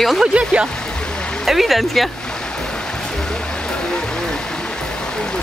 Ej, on chodzi jak ja. Ewidentnie.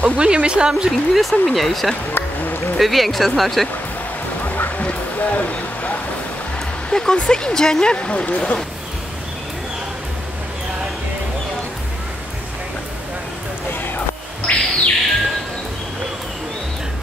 Ogólnie myślałam, że pingwiny są mniejsze. Większe znaczy. Jak on se idzie, nie?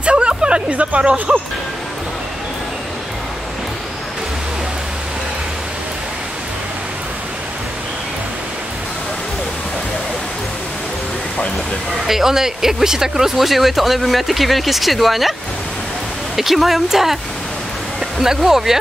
Cały aparat mi zaparował. Ty. Ej, one jakby się tak rozłożyły, to one by miały takie wielkie skrzydła, nie? Jakie mają te na głowie.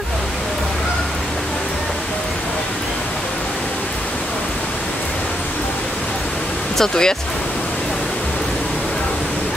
Co tu jest?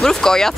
Mrówkojad.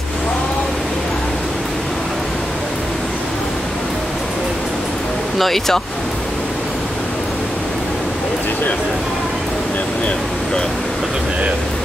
No i co? Gdzieś jest. Nie, to nie jest. Tylko, chociaż nie jest.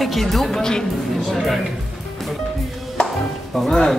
Jakie dupki. Tomek,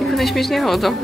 Jak one śmiesznie chodzą.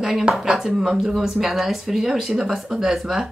Ogarniam do pracy, bo mam drugą zmianę, ale stwierdziłam, że się do Was odezwę.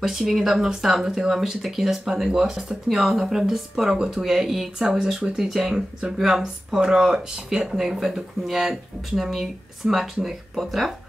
Właściwie niedawno wstałam, dlatego mam jeszcze taki zaspany głos. Ostatnio naprawdę sporo gotuję i cały zeszły tydzień zrobiłam sporo świetnych, według mnie przynajmniej smacznych potraw.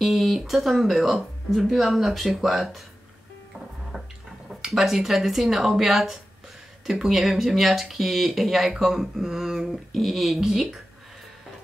I co tam było? Zrobiłam na przykład bardziej tradycyjny obiad, typu, nie wiem, ziemniaczki, jajko mm, i gzik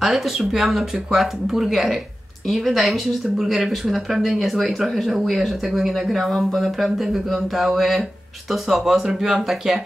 ale też robiłam na przykład burgery. I wydaje mi się, że te burgery wyszły naprawdę niezłe i trochę żałuję, że tego nie nagrałam, bo naprawdę wyglądały sztosowo. Zrobiłam takie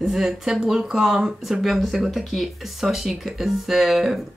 z cebulką, zrobiłam do tego taki sosik z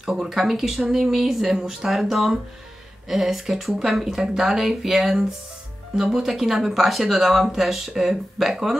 ogórkami kiszonymi, z musztardą, e, z ketchupem i tak dalej, więc no był taki na wypasie, dodałam też e, bekon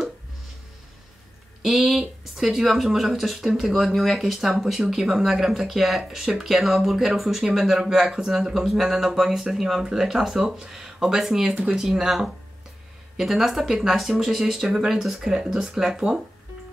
i stwierdziłam, że może chociaż w tym tygodniu jakieś tam posiłki Wam nagram takie szybkie. No burgerów już nie będę robiła jak chodzę na drugą zmianę, no bo niestety nie mam tyle czasu. Obecnie jest godzina 11.15, muszę się jeszcze wybrać do, do sklepu.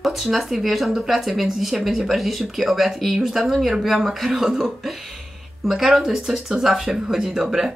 O 13.00 wyjeżdżam do pracy, więc dzisiaj będzie bardziej szybki obiad i już dawno nie robiłam makaronu. Makaron to jest coś, co zawsze wychodzi dobre.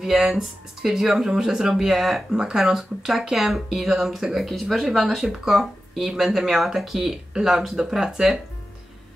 Więc stwierdziłam, że może zrobię makaron z kurczakiem i dodam do tego jakieś warzywa na szybko i będę miała taki lunch do pracy.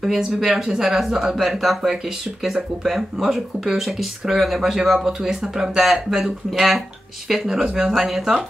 Więc wybieram się zaraz do Alberta po jakieś szybkie zakupy. Może kupię już jakieś skrojone warzywa, bo tu jest naprawdę według mnie świetne rozwiązanie to,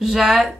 że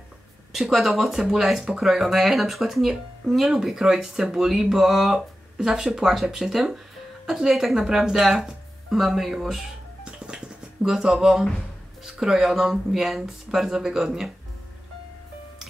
przykładowo cebula jest pokrojona. Ja na przykład nie, nie lubię kroić cebuli, bo zawsze płaczę przy tym. A tutaj tak naprawdę mamy już gotową, skrojoną, więc bardzo wygodnie.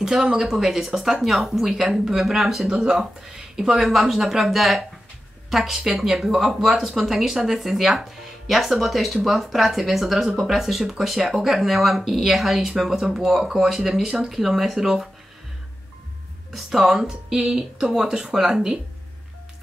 I co Wam mogę powiedzieć? Ostatnio w weekend wybrałam się do zoo i powiem Wam, że naprawdę tak świetnie było. Była to spontaniczna decyzja. Ja w sobotę jeszcze byłam w pracy, więc od razu po pracy szybko się ogarnęłam i jechaliśmy, bo to było około 70 km stąd i to było też w Holandii.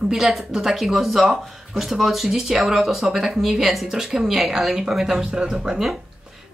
Bilet do takiego zoo kosztował 30 euro od osoby, tak mniej więcej, troszkę mniej, ale nie pamiętam już teraz dokładnie.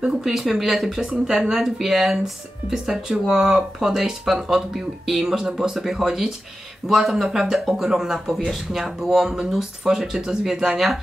My kupiliśmy bilety przez internet, więc wystarczyło podejść, pan odbił i można było sobie chodzić. Była tam naprawdę ogromna powierzchnia, było mnóstwo rzeczy do zwiedzania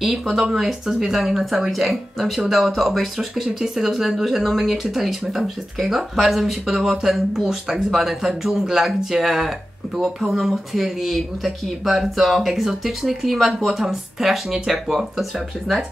i podobno jest to zwiedzanie na cały dzień. Nam się udało to obejść troszkę szybciej z tego względu, że no my nie czytaliśmy tam wszystkiego. Bardzo mi się podobał ten burz tak zwany, ta dżungla, gdzie było pełno motyli, był taki bardzo egzotyczny klimat, było tam strasznie ciepło, to trzeba przyznać,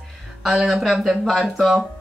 ale naprawdę warto.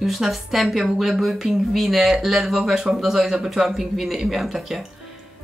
Już na wstępie w ogóle były pingwiny, ledwo weszłam do zoo i zobaczyłam pingwiny i miałam takie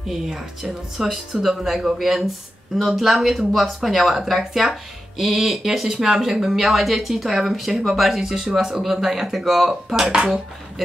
jacie, no coś cudownego, więc no dla mnie to była wspaniała atrakcja i ja się śmiałam, że jakbym miała dzieci, to ja bym się chyba bardziej cieszyła z oglądania tego parku,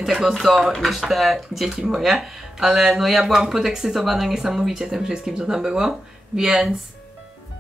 tego zoo niż te dzieci moje, ale no ja byłam podekscytowana niesamowicie tym wszystkim, co tam było, więc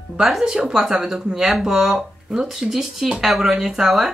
bardzo się opłaca według mnie, bo no 30 euro niecałe,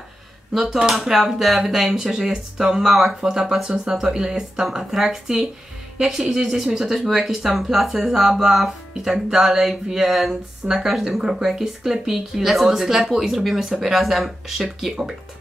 no to naprawdę wydaje mi się, że jest to mała kwota patrząc na to, ile jest tam atrakcji jak się idzie z dziećmi, to też były jakieś tam place zabaw i tak dalej, więc na każdym kroku jakieś sklepiki, Lecę lody. do sklepu i zrobimy sobie razem szybki obiad.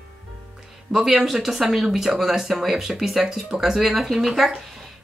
Bo wiem, że czasami lubicie oglądać te moje przepisy, jak coś pokazuję na filmikach,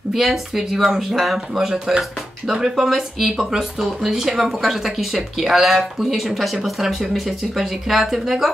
więc stwierdziłam, że może to jest dobry pomysł i po prostu, no dzisiaj Wam pokażę taki szybki, ale w późniejszym czasie postaram się wymyślić coś bardziej kreatywnego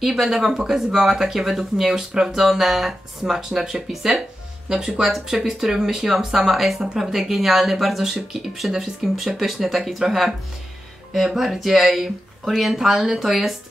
i będę Wam pokazywała takie według mnie już sprawdzone, smaczne przepisy. Na przykład przepis, który wymyśliłam sama, a jest naprawdę genialny, bardzo szybki i przede wszystkim przepyszny, taki trochę e, bardziej orientalny, to jest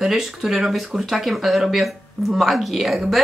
ryż, który robię z kurczakiem, ale robię w magii jakby.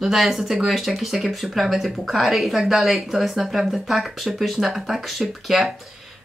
Dodając do tego jeszcze jakieś takie przyprawy typu kary i tak dalej. To jest naprawdę tak przepyszne, a tak szybkie,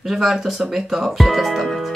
że warto sobie to przetestować.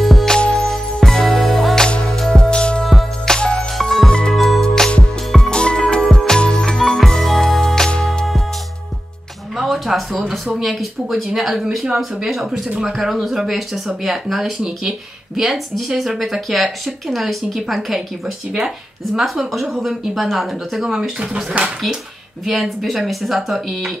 Czasu, dosłownie jakieś pół godziny, ale wymyśliłam sobie, że oprócz tego makaronu zrobię jeszcze sobie naleśniki, więc dzisiaj zrobię takie szybkie naleśniki, pancake'i właściwie, z masłem orzechowym i bananem. Do tego mam jeszcze truskawki, więc bierzemy się za to i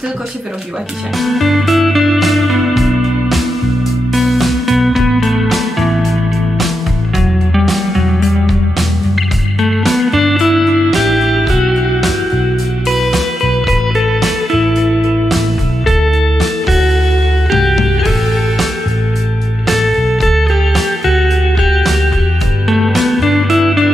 tylko się wyrobiła dzisiaj.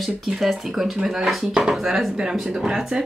Szybki test i kończymy naleśniki, bo zaraz zbieram się do pracy.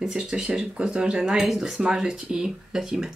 Więc jeszcze się szybko zdążę najeść, dosmażyć i lecimy.